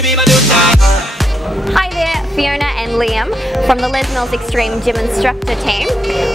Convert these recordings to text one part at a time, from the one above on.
Hi there, Fiona and Liam from the Les Mills Extreme Gym Instructor team.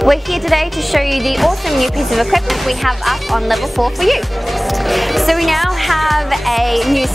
We're here today to show you the awesome new piece of equipment we have up on level 4 for you. So we now have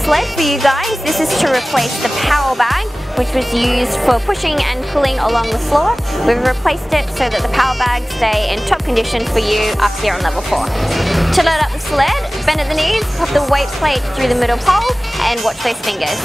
sled for you guys. This is to replace the power bag which was used for pushing and pulling along the floor. We've replaced it so that the power bags stay in top condition for you up here on level 4. To load up the sled, bend at the knees, pop the weight plate through the middle pole and watch those fingers.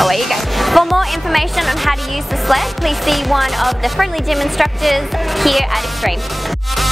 Away you go. For more information on how to use the sled, please see one of the friendly gym instructors here at Extreme.